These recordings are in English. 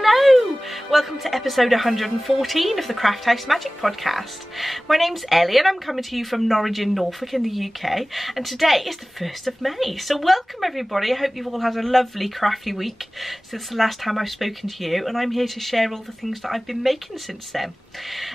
Hello! Welcome to episode 114 of the Craft House Magic podcast. My name's Ellie and I'm coming to you from Norwich in Norfolk in the UK and today is the 1st of May. So welcome everybody, I hope you've all had a lovely crafty week since the last time I've spoken to you and I'm here to share all the things that I've been making since then.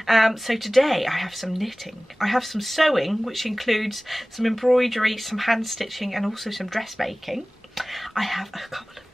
Um, so today I have some knitting, I have some sewing which includes some embroidery, some hand stitching and also some dressmaking. I have a couple of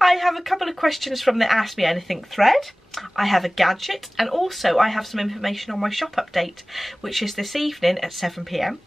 I have a couple of questions from the Ask Me Anything thread. I have a gadget and also I have some information on my shop update which is this evening at 7pm.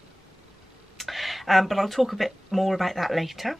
Um, but I'll talk a bit more about that later.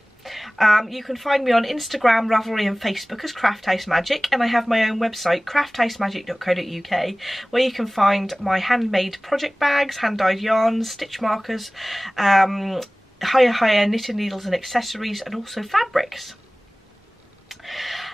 Um, you can find me on Instagram, Ravelry and Facebook as Craft House Magic and I have my own website crafthousemagiccouk where you can find my handmade project bags, hand-dyed yarns, stitch markers, um, HiyaHiya knitting needles and accessories and also fabrics.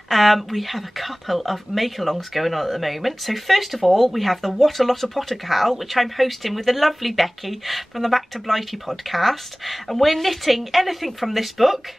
Um, we have a couple of make-alongs going on at the moment. So first of all, we have the What a Lot of Potter KAL, which I'm hosting with the lovely Becky from the Back to Blighty podcast. And we're knitting anything from this book,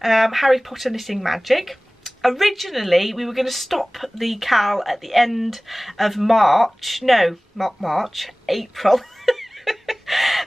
um, Harry Potter Knitting Magic. Originally, we were going to stop the KAL at the end of March. No, not March, April.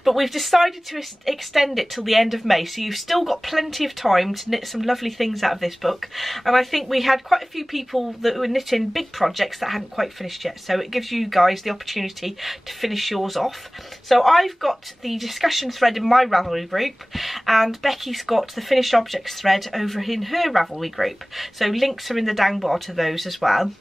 but we've decided to extend it till the end of May so you've still got plenty of time to knit some lovely things out of this book. And I think we had quite a few people that were knitting big projects that hadn't quite finished yet so it gives you guys the opportunity to finish yours off. So I've got the discussion thread in my Ravelry group and Becky's got the finished objects thread over in her Ravelry group. So links are in the down bar to those as well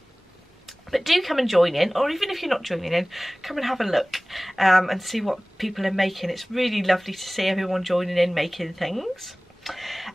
but do come and join in, or even if you're not joining in, come and have a look um, and see what people are making. It's really lovely to see everyone joining in making things.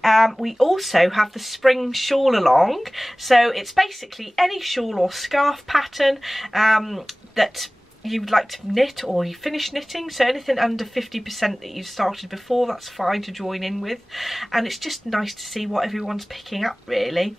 Um, we also have the spring shawl along so it's basically any shawl or scarf pattern um, that you'd like to knit or you finish knitting so anything under 50% that you've started before that's fine to join in with. And it's just nice to see what everyone's picking up really.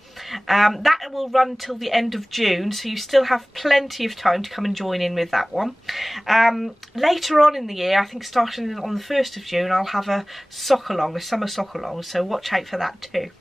Um, that will run till the end of June so you still have plenty of time to come and join in with that one. Um, later on in the year I think starting on the 1st of June I'll have a sock along a summer sock along so watch out for that too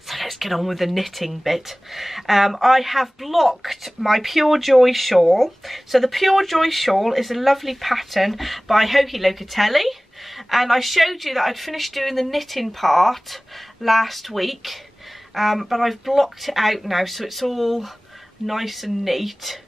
so let's get on with the knitting bit. Um, I have blocked my Pure Joy shawl. So the Pure Joy shawl is a lovely pattern by Joji Locatelli. And I showed you that I'd finished doing the knitting part last week. Um, but I've blocked it out now so it's all nice and neat.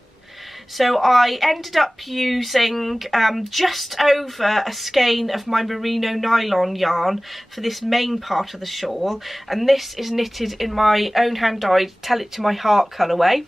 So I ended up using um, just over a skein of my merino nylon yarn for this main part of the shawl. And this is knitted in my own hand dyed Tell It To My Heart colourway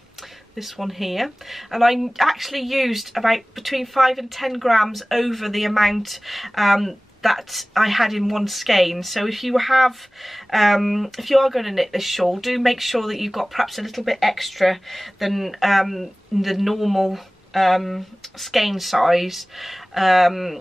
this one here and I actually used about between 5 and 10 grams over the amount um, that I had in one skein. So if you have, um, if you are going to knit this shawl, do make sure that you've got perhaps a little bit extra than um, the normal um, skein size um,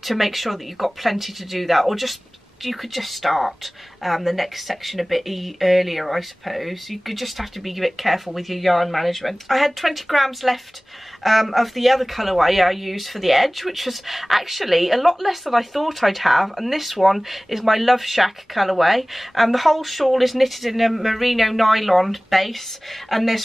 to make sure that you've got plenty to do that or just you could just start um, the next section a bit e earlier I suppose. You could just have to be a bit careful with your yarn management. I had 20 grams left um, of the other colourway I used for the edge which was actually a lot less than I thought I'd have and this one is my Love Shack colourway. Um, the whole shawl is knitted in a merino nylon base and there's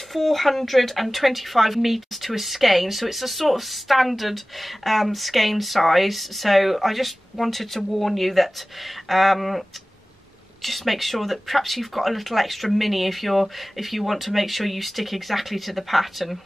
425 metres to a skein so it's a sort of standard um, skein size so I just wanted to warn you that um, just make sure that perhaps you've got a little extra mini if you're if you want to make sure you stick exactly to the pattern.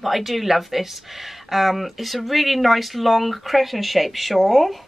But I do love this. Um, it's a really nice long crescent shaped shawl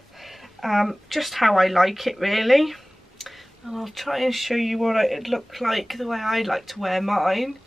um, just how I like it really. And I'll try and show you what it looked like the way I like to wear mine.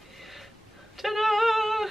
Ta-da!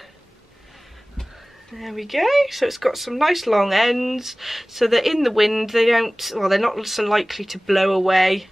There we go. So it's got some nice long ends so that in the wind they don't, well they're not so likely to blow away.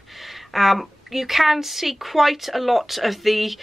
Um, you can see quite a lot of the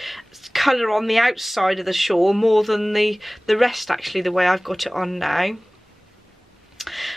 colour on the outside of the shawl more than the, the rest actually the way I've got it on now.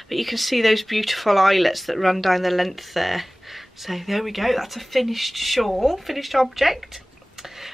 But you can see those beautiful eyelets that run down the length there. So there we go, that's a finished shawl, finished object.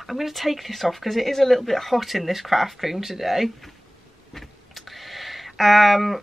I'm going to take this off because it is a little bit hot in this craft room today. Um,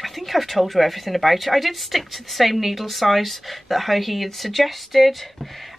I think I've told you everything about it. I did stick to the same needle size that he had suggested.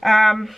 Um,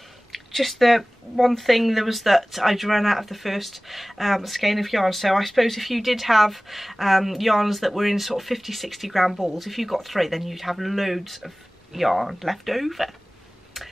just the one thing there was that I'd run out of the first um, skein of yarn so I suppose if you did have um, yarns that were in sort of 50 60 gram balls if you got three then you'd have loads of yarn left over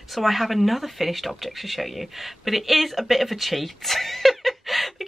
so I have another finished object to show you but it is a bit of a cheat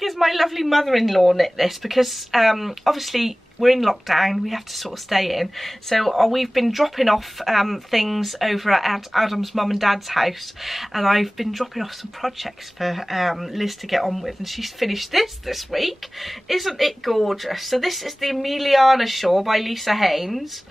because my lovely mother-in-law knit this because um, obviously we're in lockdown we have to sort of stay in. So uh, we've been dropping off um, things over at Adam's mum and dad's house and I've been dropping off some projects for um, Liz to get on with and she's finished this this week. Isn't it gorgeous? So this is the Emiliana shawl by Lisa Hannes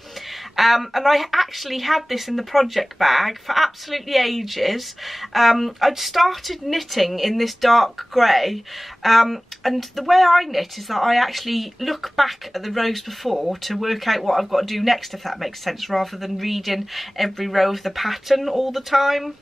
um, and I actually had this in the project bag for absolutely ages. Um, I'd started knitting in this dark grey um, and the way I knit is that I actually look back at the rows before to work out what I've got to do next if that makes sense rather than reading every row of the pattern all the time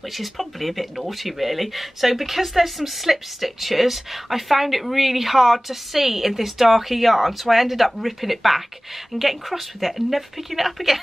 which is probably a bit naughty really. So because there's some slip stitches, I found it really hard to see in this darker yarn, so I ended up ripping it back and getting cross with it and never picking it up again.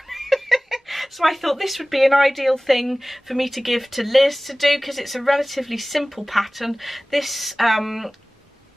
so I thought this would be an ideal thing for me to give to Liz to do because it's a relatively simple pattern. This um,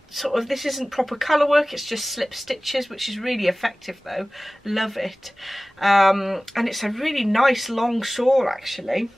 sort of this isn't proper colour work it's just slip stitches which is really effective though love it um, and it's a really nice long shawl actually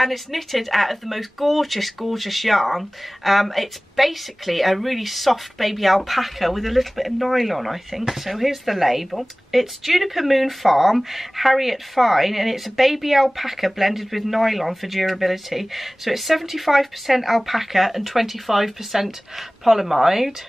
and it's knitted out of the most gorgeous gorgeous yarn. Um, it's basically a really soft baby alpaca with a little bit of nylon I think. So here's the label. It's Juniper Moon Farm Herriot Fine and it's a baby alpaca blended with nylon for durability. So it's 75% alpaca and 25% polyamide.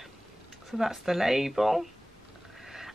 So that's the label.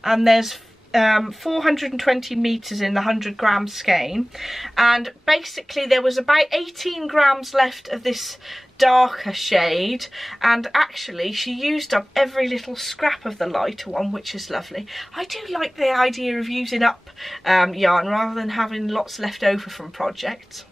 And there's um, 420 metres in the 100 gram skein and basically there was about 18 grams left of this darker shade and actually she used up every little scrap of the lighter one which is lovely. I do like the idea of using up um, yarn rather than having lots left over from projects.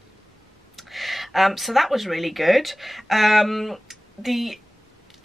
Um, so that was really good. Um, the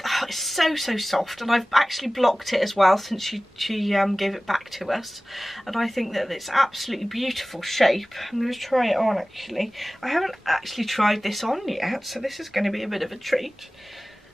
oh, it's so so soft and I've actually blocked it as well since she, she um, gave it back to us. And I think that it's absolutely beautiful shape. I'm going to try it on actually. I haven't actually tried this on yet so this is going to be a bit of a treat.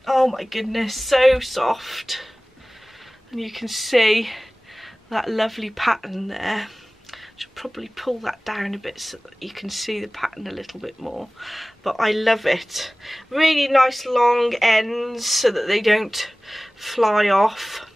Oh my goodness so soft. And you can see that lovely pattern there should probably pull that down a bit so that you can see the pattern a little bit more. But I love it. Really nice long ends so that they don't fly off.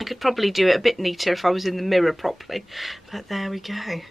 I could probably do it a bit neater if I was in the mirror properly. But there we go.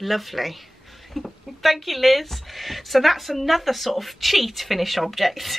Lovely. Thank you Liz. So that's another sort of cheat finish object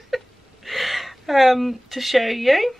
um, to show you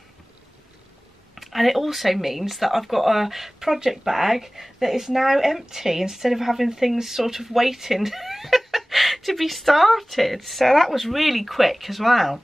and it also means that I've got a project bag that is now empty instead of having things sort of waiting to be started. So that was really quick as well.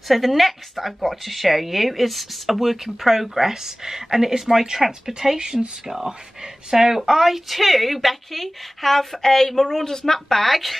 So the next I've got to show you is a work in progress and it is my transportation scarf. So I too, Becky, have a Marauders map bag.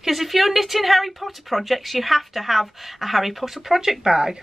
Because if you're knitting Harry Potter projects you have to have a Harry Potter project bag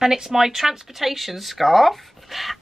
and it's my transportation scarf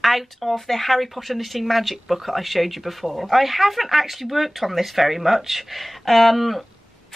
out of the Harry Potter Knitting Magic book that I showed you before. I haven't actually worked on this very much, um,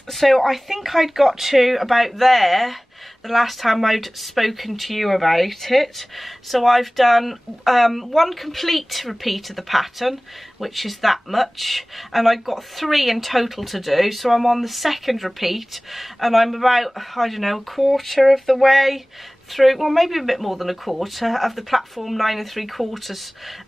so I think I'd got to about there the last time I'd spoken to you about it. So I've done um, one complete repeat of the pattern, which is that much, and I've got three in total to do. So I'm on the second repeat, and I'm about, I don't know, a quarter of the way through, well maybe a bit more than a quarter of the platform nine and three quarters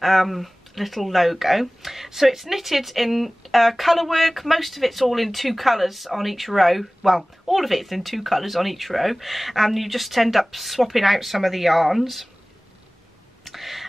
um, little logo. So it's knitted in uh, colour work, most of it's all in two colours on each row. Well, all of it's in two colours on each row and you just end up swapping out some of the yarns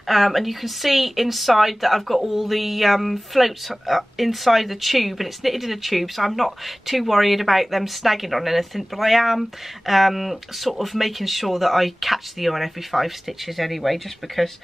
um, and you can see inside that I've got all the um, floats uh, inside the tube and it's knitted in a tube so I'm not too worried about them snagging on anything but I am um, sort of making sure that I catch the yarn every five stitches anyway just because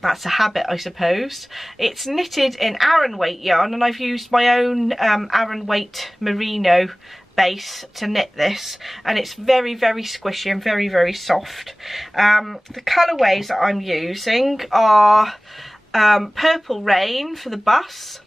that's a habit I suppose. It's knitted in Aran weight yarn and I've used my own um, Aran weight merino base to knit this and it's very very squishy and very very soft um, the colorways that I'm using are um, Purple Rain for the bus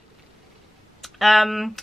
um,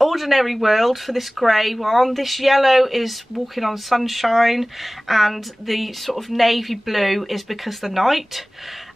Ordinary World for this grey one. This yellow is Walking on Sunshine and the sort of navy blue is Because the Night.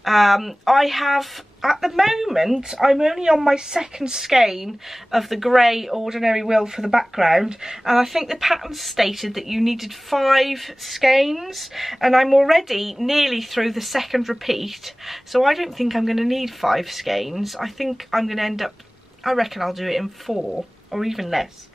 Um, I have, at the moment, I'm only on my second skein of the grey Ordinary World for the background and I think the pattern stated that you needed five skeins and I'm already nearly through the second repeat so I don't think I'm going to need five skeins. I think I'm going to end up, I reckon I'll do it in four or even less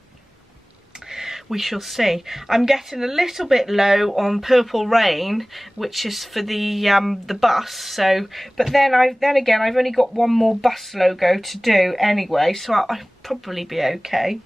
we shall see. I'm getting a little bit low on Purple Rain, which is for the um, the bus. So, but then I then again I've only got one more bus logo to do anyway, so I'll, I'll probably be okay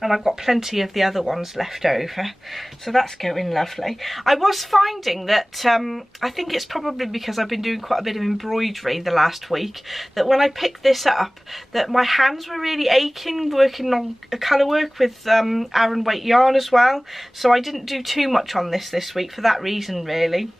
and I've got plenty of the other ones left over. So that's going lovely. I was finding that um, I think it's probably because I've been doing quite a bit of embroidery the last week that when I picked this up that my hands were really aching working on a colour work with um, Aran weight yarn as well. So I didn't do too much on this this week for that reason really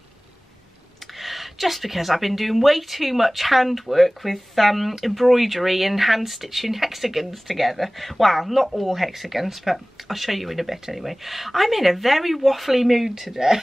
just because I've been doing way too much handwork with um, embroidery and hand stitching hexagons together. Well, not all hexagons, but I'll show you in a bit anyway. I'm in a very waffly mood today.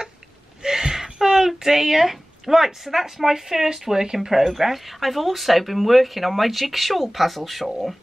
oh dear. Right, so that's my first work in progress. I've also been working on my Jigshawl puzzle shawl.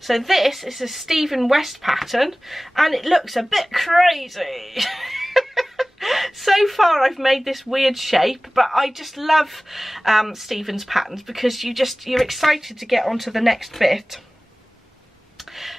So this is a Stephen West pattern and it looks a bit crazy. so far I've made this weird shape but I just love um, Stephen's patterns because you just you're excited to get onto the next bit.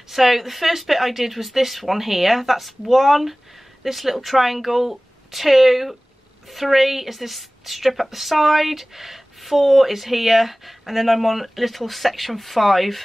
So the first bit I did was this one here. That's one this little triangle. Two three is this strip up the side. Four is here. And then I'm on little section five.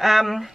Um,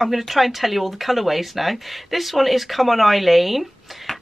I'm going to try and tell you all the colourways now. This one is Come On Eileen.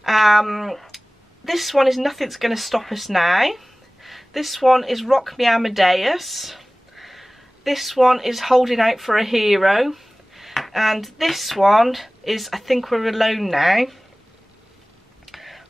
Um, this one is Nothing's Gonna Stop Us Now. This one is Rock Me Amadeus. This one is Holding Out for a Hero. And this one is I Think We're Alone Now. I'll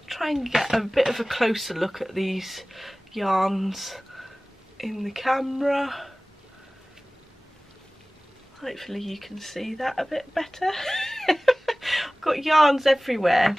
try and get a bit of a closer look at these yarns in the camera. Hopefully you can see that a bit better. I've got yarns everywhere.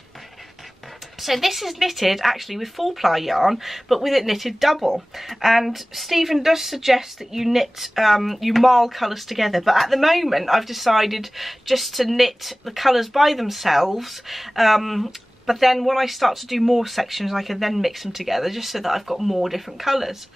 So this is knitted actually with four ply yarn, but with it knitted double. And Stephen does suggest that you knit, um, you marl colours together, but at the moment I've decided just to knit the colours by themselves. Um, but then when I start to do more sections I can then mix them together just so that I've got more different colours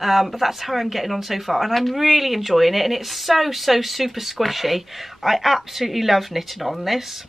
um, but that's how I'm getting on so far and I'm really enjoying it and it's so so super squishy I absolutely love knitting on this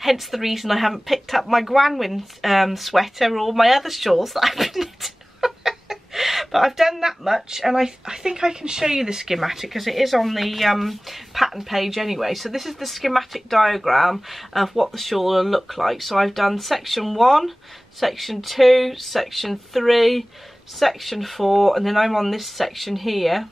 hence the reason I haven't picked up my Gwanwyn um, sweater or my other shawls that I've been but I've done that much and I, I think I can show you the schematic because it is on the um, pattern page anyway. So this is the schematic diagram of what the shawl will look like. So I've done section 1, section 2, section 3, section 4 and then I'm on this section here.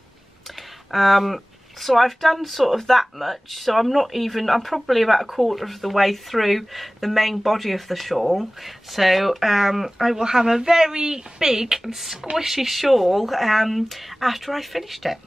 Um, so I've done sort of that much. So I'm not even I'm probably about a quarter of the way through the main body of the shawl. So um, I will have a very big and squishy shawl um, after I finished it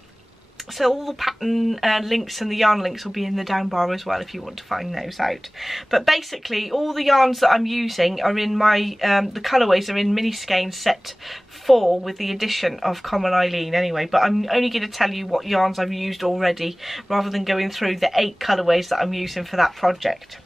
so all the pattern uh, links and the yarn links will be in the down bar as well if you want to find those out. But basically all the yarns that I'm using are in my um, the colorways are in mini skein set 4 with the addition of Come On Eileen anyway but I'm only going to tell you what yarns I've used already rather than going through the eight colorways that I'm using for that project.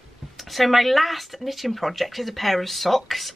So my last knitting project is a pair of socks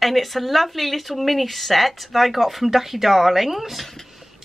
and it's a lovely little mini set that I got from Ducky Darlings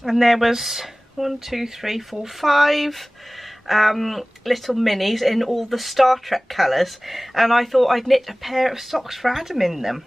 and there was one, two, three, four, five um, little minis in all the Star Trek colours. And I thought I'd knit a pair of socks for Adam in them.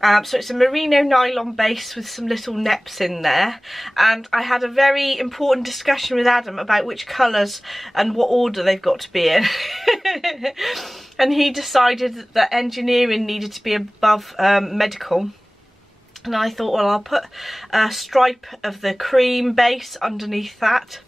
Um, so it's a merino nylon base with some little neps in there. And I had a very important discussion with Adam about which colours and what order they've got to be in. And he decided that engineering needed to be above um, medical and I thought well I'll put a stripe of the cream base underneath that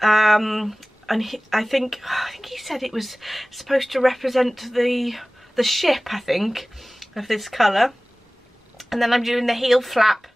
um, and he, I think I think he said it was supposed to represent the the ship I think of this colour and then I'm doing the heel flap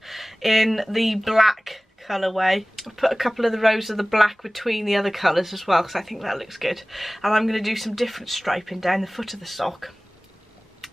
in the black colourway. I've put a couple of the rows of the black between the other colours as well because I think that looks good. And I'm going to do some different striping down the foot of the sock.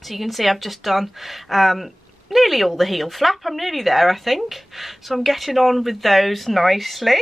So you can see I've just done um, nearly all the heel flap. I'm nearly there I think. So I'm getting on with those nicely.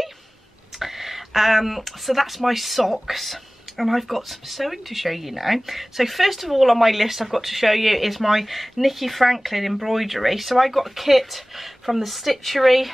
Um, so that's my socks and I've got some sewing to show you now. So first of all on my list I've got to show you is my Nikki Franklin embroidery. So I got a kit from the Stitchery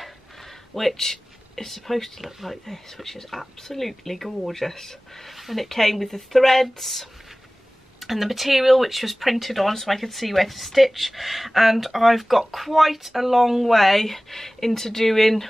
which is supposed to look like this which is absolutely gorgeous and it came with the threads and the material which was printed on so I could see where to stitch and I've got quite a long way into doing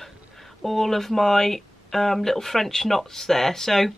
all of my um, little French knots there so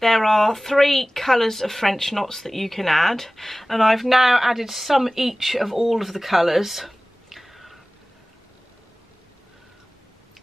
there are three colours of French knots that you can add and I've now added some each of all of the colours.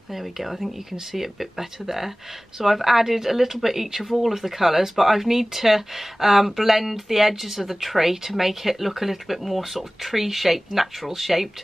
There we go, I think you can see it a bit better there. So I've added a little bit each of all of the colours, but I need to um, blend the edges of the tree to make it look a little bit more sort of tree shaped, natural shaped.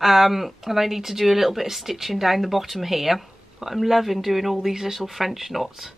Um, and I need to do a little bit of stitching down the bottom here. But I'm loving doing all these little French knots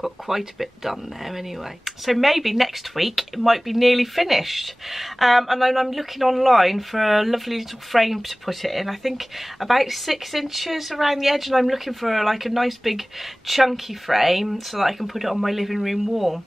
got quite a bit done there anyway. So maybe next week it might be nearly finished. Um, and then I'm looking online for a lovely little frame to put it in. I think about six inches around the edge and I'm looking for like a nice big chunky frame so that I can put it on my living room wall.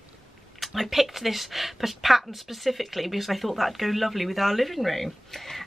I picked this pattern specifically because I thought that'd go lovely with our living room.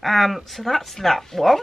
Um, so that's that one.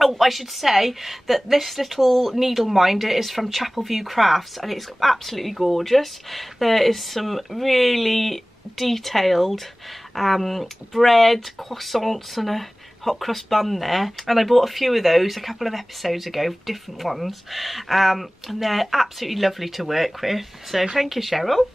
Oh, I should say that this little needle minder is from Chapel View Crafts and it's absolutely gorgeous. There is some really detailed um, bread, croissants and a hot cross bun there. And I bought a few of those a couple of episodes ago different ones. Um, and they're absolutely lovely to work with. So thank you Cheryl.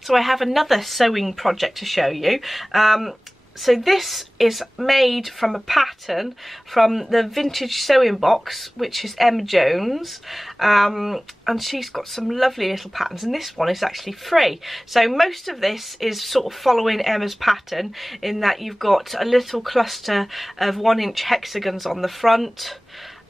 So I have another sewing project to show you. Um, so this is made from a pattern from the vintage sewing box which is Emma Jones. Um, and she's got some lovely little patterns and this one is actually free. So most of this is sort of following Emma's pattern in that you've got a little cluster of one inch hexagons on the front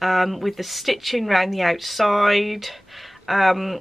um, with the stitching around the outside. Um,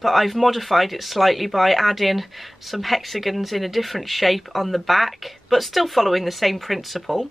but I've modified it slightly by adding some hexagons in a different shape on the back but still following the same principle.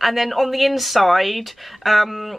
And then on the inside um,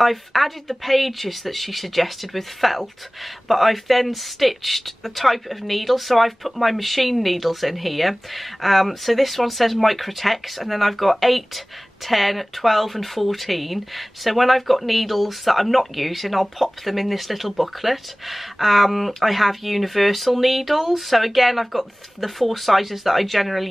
I've added the pages that she suggested with felt but I've then stitched the type of needle so I've put my machine needles in here um, so this one says Microtex and then I've got 8 10, 12 and 14. So when I've got needles that I'm not using, I'll pop them in this little booklet. Um, I have universal needles. So again, I've got the four sizes that I generally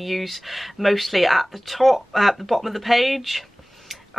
use mostly at the top, at the bottom of the page.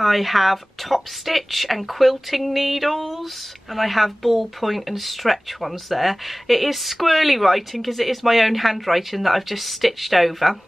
I have top stitch and quilting needles and I have ballpoint and stretch ones there. It is squirrely writing because it is my own handwriting that I've just stitched over.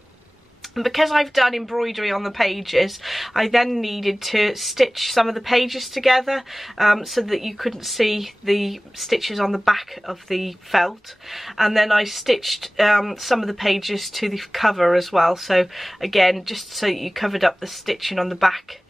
And because I've done embroidery on the pages, I then needed to stitch some of the pages together um, so that you couldn't see the stitches on the back of the felt. And then I stitched um, some of the pages to the cover as well. So again, just so you covered up the stitching on the back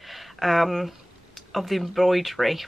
um, of the embroidery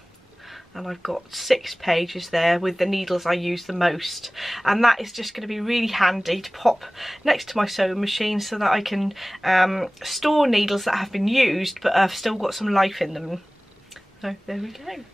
and I've got six pages there with the needles I use the most and that is just going to be really handy to pop next to my sewing machine so that I can um, store needles that have been used but I've still got some life in them. So there we go.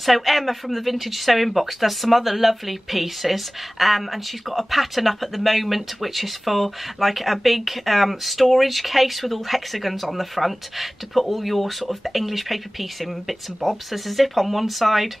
So Emma from the Vintage Sewing Box does some other lovely pieces um, and she's got a pattern up at the moment which is for like a big um, storage case with all hexagons on the front to put all your sort of English paper piece in bits and bobs. There's a zip on one side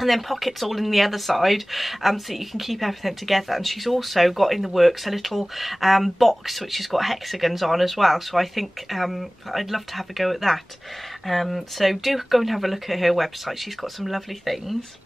and then pockets all in the other side um, so you can keep everything together. And she's also got in the works a little um, box which has got hexagons on as well. So I think um, I'd love to have a go at that. Um, so do go and have a look at her website. She's got some lovely things.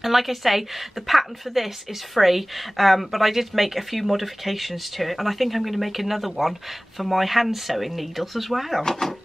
And like I say, the pattern for this is free, um, but I did make a few modifications to it, and I think I'm going to make another one for my hand sewing needles as well.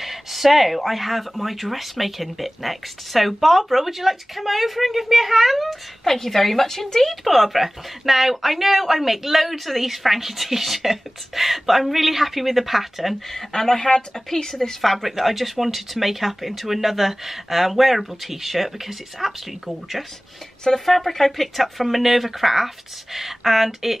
So I have my dressmaking bit next. So Barbara, would you like to come over and give me a hand? Thank you very much indeed, Barbara. Now, I know I make loads of these Frankie t-shirts, but I'm really happy with the pattern. And I had a piece of this fabric that I just wanted to make up into another uh, wearable t-shirt because it's absolutely gorgeous. So the fabric I picked up from Minerva Crafts and it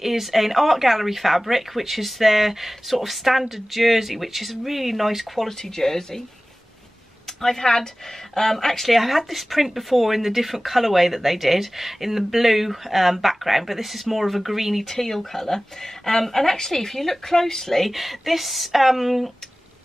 is an art gallery fabric which is their sort of standard jersey which is a really nice quality jersey. I've had, um, actually I've had this print before in the different colourway that they did in the blue um, background but this is more of a greeny teal colour. Um, and actually if you look closely this um,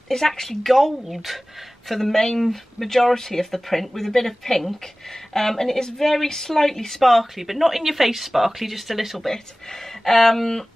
is actually gold for the main majority of the print with a bit of pink. Um, and it is very slightly sparkly but not in your face sparkly just a little bit. Um,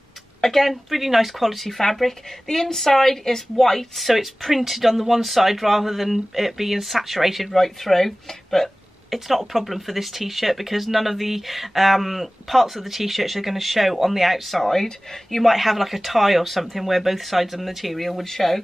again really nice quality fabric the inside is white so it's printed on the one side rather than it being saturated right through but it's not a problem for this t-shirt because none of the um, parts of the t-shirts are going to show on the outside. You might have like a tie or something where both sides of the material would show.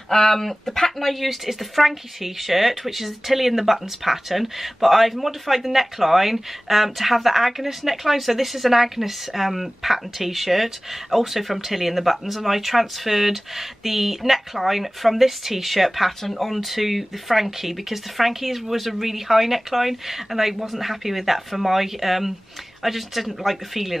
Um, the pattern I used is the Frankie t-shirt, which is the Tilly and the Buttons pattern, but I've modified the neckline um, to have the Agnes neckline. So this is an Agnes um, pattern t-shirt, also from Tilly and the Buttons, and I transferred the neckline from this t-shirt pattern onto the Frankie because the Frankie's was a really high neckline, and I wasn't happy with that for my... Um, I just didn't like the feeling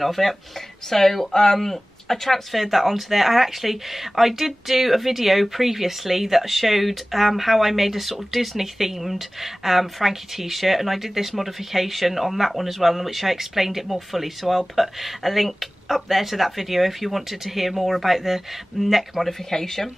of it. So um, I transferred that onto there. I actually, I did do a video previously that showed um, how I made a sort of Disney themed um, Frankie t-shirt and I did this modification on that one as well in which I explained it more fully. So I'll put a link up there to that video if you wanted to hear more about the neck modification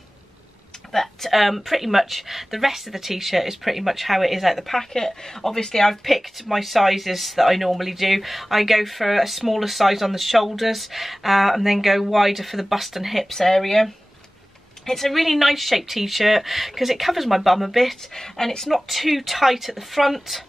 but um, pretty much the rest of the t-shirt is pretty much how it is out the packet. Obviously I've picked my sizes that I normally do. I go for a smaller size on the shoulders uh, and then go wider for the bust and hips area. It's a really nice shaped t-shirt because it covers my bum a bit and it's not too tight at the front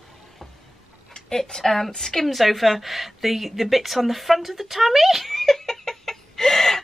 it um, skims over the, the bits on the front of the tummy.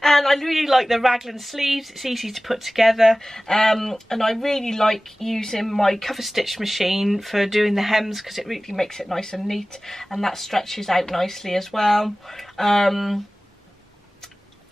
and I really like the raglan sleeves it's easy to put together. Um, and I really like using my cover stitch machine for doing the hems because it really makes it nice and neat and that stretches out nicely as well. Um,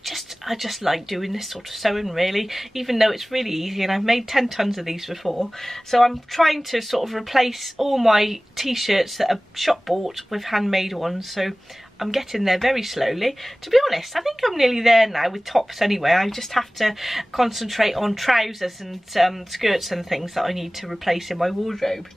just I just like doing this sort of sewing really even though it's really easy and I've made 10 tons of these before. So I'm trying to sort of replace all my t-shirts that are shop bought with handmade ones. So I'm getting there very slowly. To be honest, I think I'm nearly there now with tops anyway. I just have to concentrate on trousers and um, skirts and things that I need to replace in my wardrobe.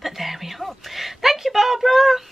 But there we are. Thank you, Barbara.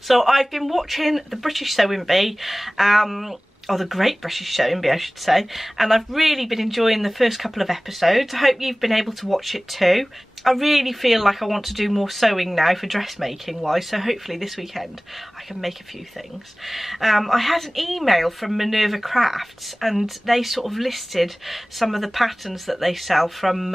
So I've been watching the British Sewing Bee. Um, or the Great British Bee I should say and I've really been enjoying the first couple of episodes. I hope you've been able to watch it too. I really feel like I want to do more sewing now for dressmaking wise so hopefully this weekend I can make a few things. Um, I had an email from Minerva Crafts and they sort of listed some of the patterns that they sell from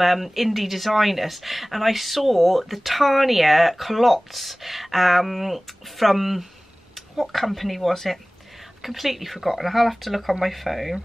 um, indie designers and I saw the Tania culottes um, from what company was it? Completely forgotten. I'll have to look on my phone.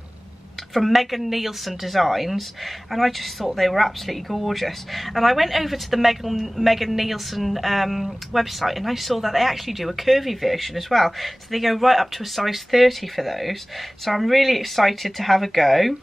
From Megan Nielsen Designs. And I just thought they were absolutely gorgeous. And I went over to the Megan, Megan Nielsen um, website and I saw that they actually do a curvy version as well. So they go right up to a size 30 for those. So I'm really excited to have a go.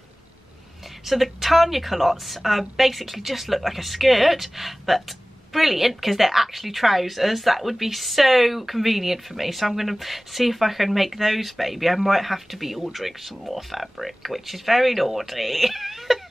So the Tania culottes uh, basically just look like a skirt but brilliant because they're actually trousers. That would be so convenient for me. So I'm going to see if I can make those maybe. I might have to be ordering some more fabric, which is very naughty.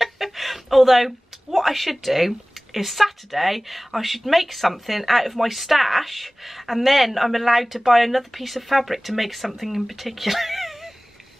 Although, what I should do is Saturday I should make something out of my stash and then I'm allowed to buy another piece of fabric to make something in particular.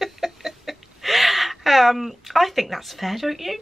um, I think that's fair, don't you?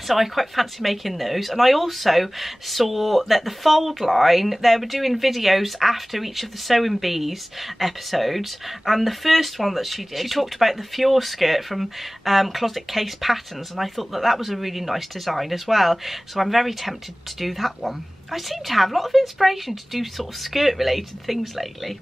So I quite fancy making those and I also saw that the fold line they were doing videos after each of the sewing bees episodes and the first one that she did she talked about the Fiore skirt from um, Closet Case Patterns and I thought that that was a really nice design as well so I'm very tempted to do that one. I seem to have a lot of inspiration to do sort of skirt related things lately.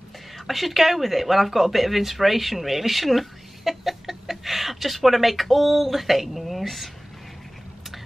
I should go with it when I've got a bit of inspiration really shouldn't I? I just want to make all the things.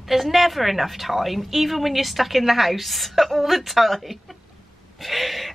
There's never enough time, even when you're stuck in the house all the time.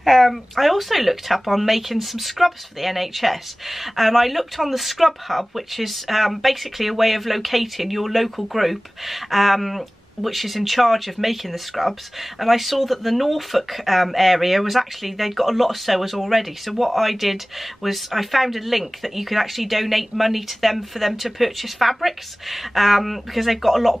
Um, I also looked up on making some scrubs for the NHS and I looked on the Scrub Hub which is um, basically a way of locating your local group um, which is in charge of making the scrubs and I saw that the Norfolk um, area was actually they'd got a lot of sewers already. So what I did was I found a link that you could actually donate money to them for them to purchase fabrics um, because they've got a lot of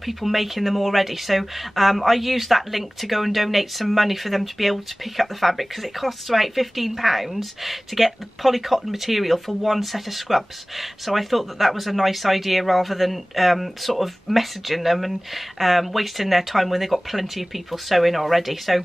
people making them already. So um, I used that link to go and donate some money for them to be able to pick up the fabric because it costs about 15 pounds to get the polycotton material for one set of scrubs. So I thought that that was a nice idea rather than um, sort of messaging them and um, wasting wasting their time when they've got plenty of people sewing already. So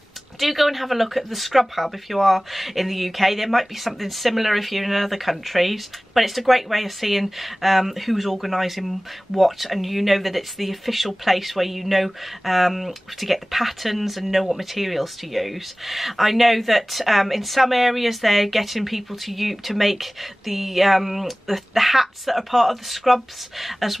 do go and have a look at the Scrub Hub if you are in the UK. There might be something similar if you're in other countries, but it's a great way of seeing um, who's organising what and you know that it's the official place where you know um, to get the patterns and know what materials to use. I know that um, in some areas they're getting people to you to make the, um, the, the hats that are part of the scrubs as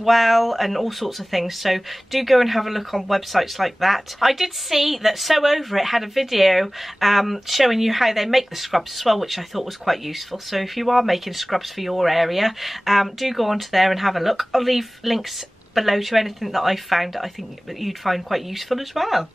well and all sorts of things. So do go and have a look on websites like that. I did see that Sew Over It had a video video um, showing you how they make the scrubs as well, which I thought was quite useful. So if you are making scrubs for your area, um, do go onto there and have a look. I'll leave links below to anything that I found that I think you'd find quite useful as well.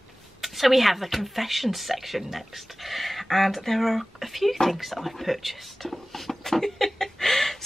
So we have the confessions section next and there are a few things that I've purchased.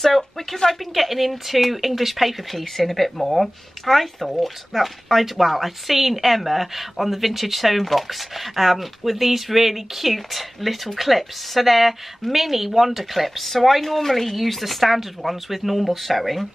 so because I've been getting into English paper piecing a bit more I thought that I'd well I'd seen Emma on the vintage sewing box um, with these really cute little clips. So they're mini wonder clips. So I normally use the standard ones with normal sewing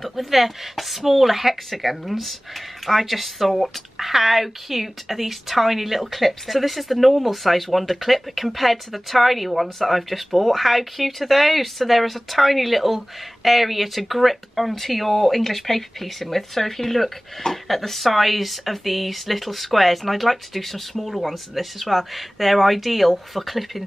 but with the smaller hexagons I just thought how cute are these tiny little clips? So this is the normal size wonder clip compared to the tiny ones that I've just bought. How cute are those? So there is a tiny little area to grip onto your English paper piecing with. So if you look at the size of these little squares and I'd like to do some smaller ones than this as well they're ideal for clipping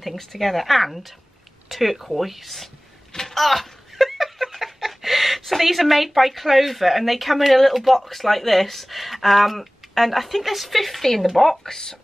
things together. And turquoise. Ah so these are made by Clover and they come in a little box like this. Um, and I think there's 50 in the box.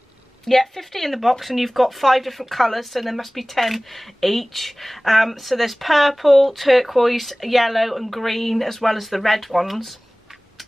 Yeah, 50 in the box and you've got five different colours, so there must be 10 each. Um, so there's purple, turquoise, yellow and green, as well as the red ones.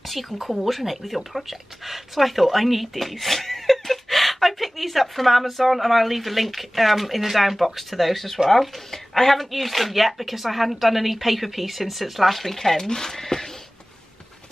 So you can coordinate with your project. So I thought, I need these. I picked these up from Amazon and I'll leave a link um, in the down box to those as well. I haven't used them yet because I hadn't done any paper piecing since last weekend.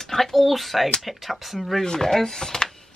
I also picked up some rulers.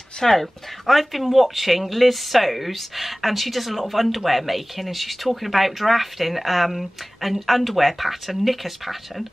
So, I've been watching Liz Sews and she does a lot of underwear making and she's talking about drafting um, an underwear pattern, knickers pattern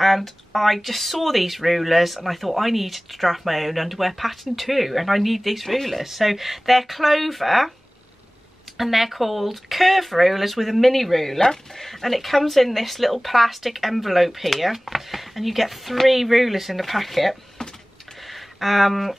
and I just saw these rulers and I thought I need to draft my own underwear pattern too and I need these rulers. So they're clover and they're called curve rulers with a mini ruler and it comes in this little plastic envelope here and you get three rulers in the packet. Um,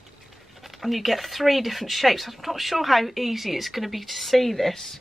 and you get three different shapes. I'm not sure how easy it's going to be to see this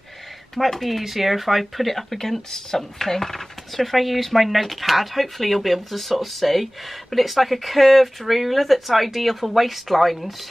might be easier if I put it up against something. So if I use my notepad, hopefully you'll be able to sort of see. But it's like a curved ruler that's ideal for waistlines.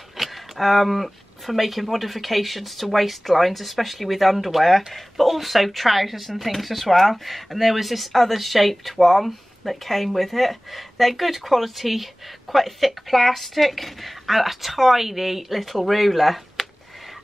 Um, for making modifications to waistlines, especially with underwear. But also trousers and things as well. And there was this other shaped one that came with it. They're good quality, quite thick plastic and a tiny little ruler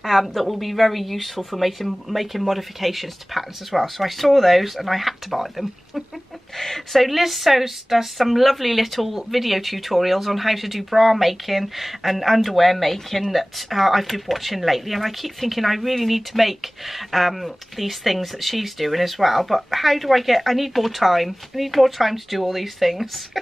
um, that will be very useful for making making modifications to patterns as well. So I saw those and I had to buy them. so Liz Sews does some lovely little video tutorials on how to do bra making and underwear making that uh, I've been watching lately. And I keep thinking I really need to make um, these things that she's doing as well. But how do I get I need more time. I need more time to do all these things.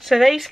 So these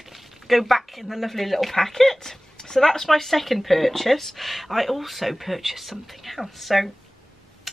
go back in the lovely little packet so that's my second purchase. I also purchased something else. So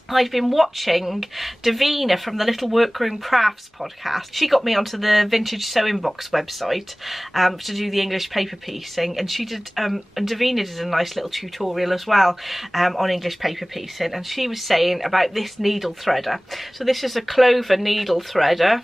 I've been watching Davina from the Little Workroom Crafts podcast. She got me onto the Vintage Sewing Box website um, to do the English paper piecing and she did, um, and Davina did a nice little tutorial as well um, on English paper piecing and she was saying about this needle threader. So this is a clover needle threader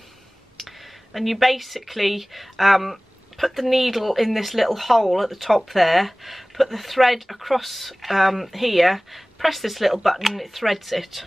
and you basically um, put the needle in this little hole at the top there, put the thread across um, here, press this little button it threads it.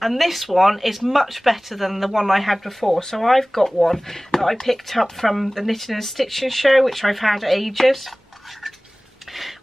And this one is much better than the one I had before. So I've got one that I picked up from the Knitting and Stitching show, which I've had ages,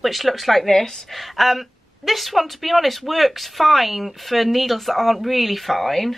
which looks like this. Um, this one, to be honest, works fine for needles that aren't really fine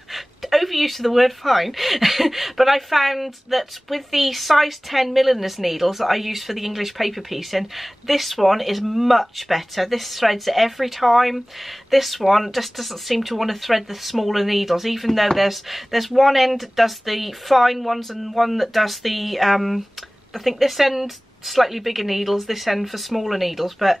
overuse of the word fine but I found that with the size 10 milliner's needles that I use for the English paper piecing this one is much better. This threads every time. This one just doesn't seem to want to thread the smaller needles even though there's there's one end that does the fine ones and one that does the um, I think this end slightly bigger needles this end for smaller needles but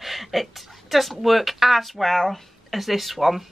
it doesn't work as well as this one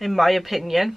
in my opinion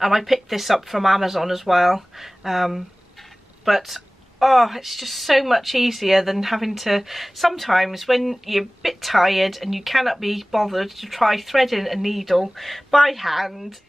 and I picked this up from Amazon as well. Um, but oh it's just so much easier than having to sometimes when you're a bit tired and you cannot be bothered to try threading a needle by hand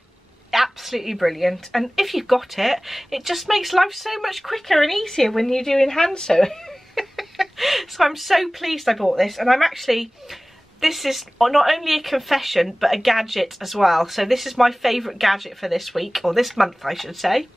absolutely brilliant. And if you've got it it just makes life so much quicker and easier when you're doing hand sewing. So I'm so pleased I bought this. And I'm actually this is not only a confession but a gadget as well so this is my favourite gadget for this week or this month I should say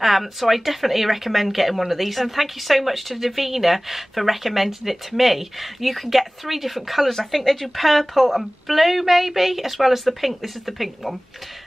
um, so I definitely recommend getting one of these and thank you so much to Davina for recommending it to me. You can get three different colours. I think they do purple and blue maybe as well as the pink. This is the pink one.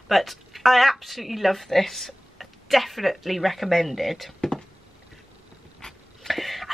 But I absolutely love this. Definitely recommended.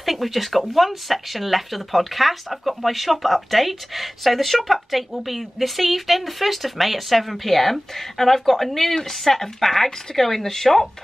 Think we've just got one section left of the podcast. I've got my shop update. So the shop update will be this evening, the 1st of May at 7pm. And I've got a new set of bags to go in the shop.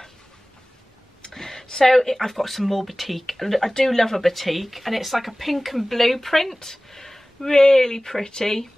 So it, I've got some more batik. I do love a batik. And it's like a pink and blue print. Really pretty.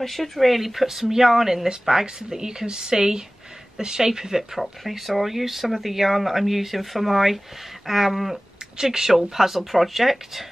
I should really put some yarn in this bag so that you can see the shape of it properly. So I'll use some of the yarn that I'm using for my um, Jigshawl puzzle project.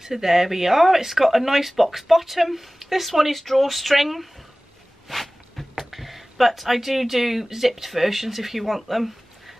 So there we are. It's got a nice box bottom. This one is drawstring. But I do do zipped versions if you want them.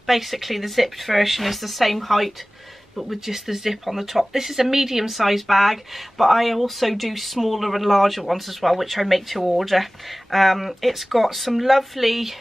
Basically the zipped version is the same height but with just the zip on the top. This is a medium sized bag, but I also do smaller and larger ones as well, which I make to order. Um, it's got some lovely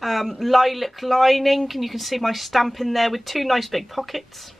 um, lilac lining, and you can see my stamp in there with two nice big pockets.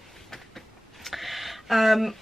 Um,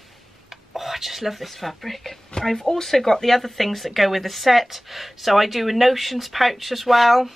oh, I just love this fabric. I've also got the other things that go with the set. So I do a notions pouch as well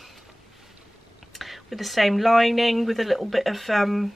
with the same lining with a little bit of um,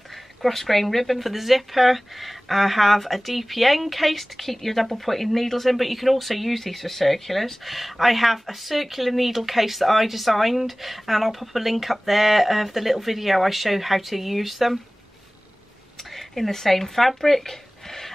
grain ribbon for the zipper. I have a DPN case to keep your double pointed needles in but you can also use these for circulars. I have a circular needle case that I designed and I'll pop a link up there of the little video I show how to use them in the same fabric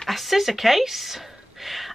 a scissor case.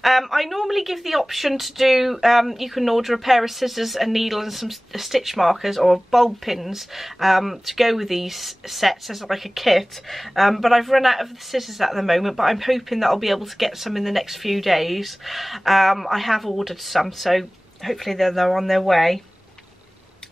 Um, I normally give the option to do, um, you can order a pair of scissors, a needle and some stitch markers or bulb pins um, to go with these sets as like a kit. Um, but I've run out of the scissors at the moment, but I'm hoping that I'll be able to get some in the next few days. Um, I have ordered some, so hopefully they're, they're on their way.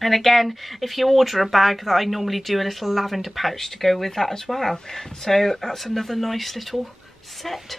And again, if you order a bag that I normally do a little lavender pouch to go with that as well. So that's another nice little set.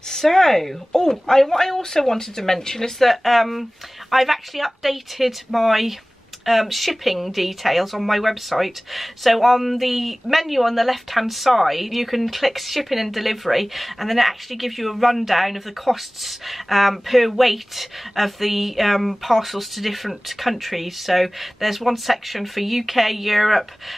So, oh, I, what I also wanted to mention is that um, I've actually updated my um, shipping details on my website. So on the menu on the left hand side you can click shipping and delivery and then it actually gives you a rundown of the costs um, per weight of the um, parcels to different countries. So there's one section for UK, Europe,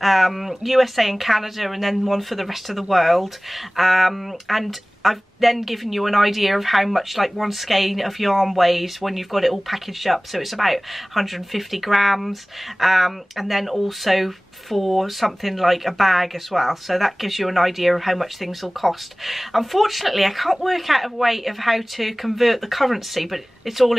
USA um, and Canada and then one for the rest of the world. Um, and I've then given you an idea of how much like one skein of yarn weighs when you've got it all packaged up. So it's about 150 grams. Um, and then also for something like a bag as well. So that gives you an idea of how much things will cost. Unfortunately I can't work out a way of how to convert the currency but it's all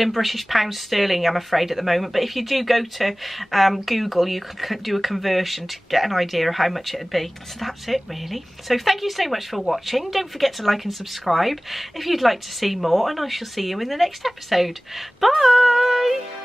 in British pounds sterling I'm afraid at the moment. But if you do go to um, Google you can do a conversion to get an idea of how much it'd be. So that's it really. So thank you so much for watching. Don't forget to like and subscribe if you'd like to see more and I shall see you in the next episode. Bye!